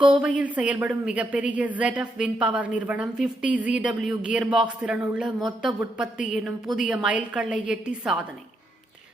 கோவையில் செயல்படும் மிகப்பெரிய ZF வின் பவர் நிறுவனம் 50 ஜிடபிள்யூ கியர்பாக்ஸ் திறனுள்ள மொத்த உற்பத்தி எனும் புதிய மைல்கல்லை எட்டி சாதனை.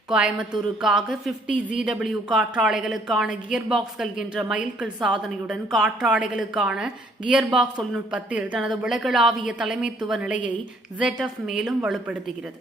கோயம்புத்தூருக்காக 50 ஜிடபிள்யூ காற்றாலைகளுக்கான கியர் பாக்ஸ்கள் என்ற மைல்கல் சாதனையுடன் காற்றாலைகளுக்கான கியர் பாக்ஸ் தொழில்நுட்பத்தில் தனது உலகளாவிய தலைமைத்துவ நிலையை ZF மேலும் வலுப்படுத்துகிறது.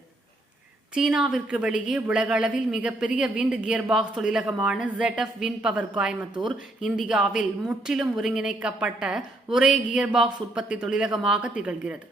சீனாவிற்கு வெளியே உலகளவில் மிகப்பெரிய விண்ட் கியர்பாக்ஸ் தொழிலகமான ZF விண்ட் பவர் கோயம்புத்தூர் இந்தியாவில் முற்றிலும் ஒருங்கிணைக்கப்பட்ட ஒரே கியர்பாக்ஸ் உற்பத்தி தொழிலகமாக திகழ்கிறது.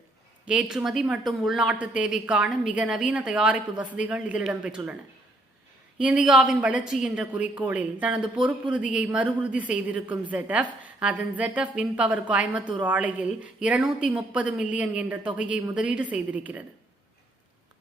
ஏற்றுமதி மற்றும் உள்நாட்டு தேவைக்கான மிக நவீன தயாரிப்பு வசதிகள் இதில் இடம்பெற்றுள்ளன. இந்தியாவின் வளர்ச்சி என்ற குறிக்கோளில் தனது பொறுப்புறுதியை மறு உறுதி செய்திருக்கும் ஜெட்எஃப் அதன் ஜெட்எஃப் வின்பவர் கோயம்புத்தூர் ஆலையில் இருநூத்தி முப்பது மில்லியன் என்ற தொகையை முதலீடு செய்திருக்கிறது.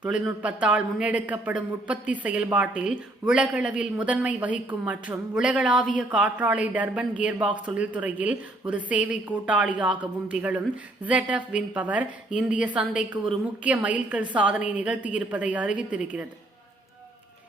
தொழில்நுட்பத்தால் முன்னெடுக்கப்படும் உற்பத்தி செயல்பாட்டில் உலகளவில் முதன்மை வகிக்கும் மற்றும் உலகளாவிய காற்றாலை டர்பன் கியர்பாக்ஸ் தொழில்துறையில் ஒரு சேவை கூட்டாளியாகவும் திகழும் ZF வின் பவர் இந்திய சந்தைக்கு ஒரு முக்கிய மைல்கல் சாதனை நிகழ்த்தியிருப்பதை அறிவித்திருக்கிறது.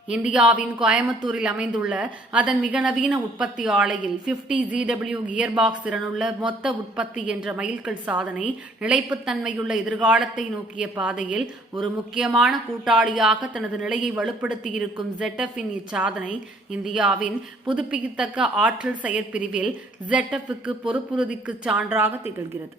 இந்தியாவின் கோயம்புத்தூரில் அமைந்துள்ள அதன் மிக நவீன உற்பத்தி ஆலையில் 50 ஜிடபிள்யூ கியர்பாக்ஸ் திறனுள்ள மொத்த உற்பத்தி என்ற மைல்கல் சாதனை நிலைப்புத்தன்மையுள்ள எதிர்காலத்தை நோக்கிய பாதையில் ஒரு முக்கியமான கூட்டாளியாக தனது நிலையை வலுப்படுத்தியிருக்கும் ஜெட்டஃபின் இச்சாதனை இந்தியாவின் புதுப்பிக்கத்தக்க ஆற்றல் செயற்பிரிவில் ஜெட்டஃபுக்கு பொறுப்புறுதிக்கு சான்றாக திகழ்கிறது.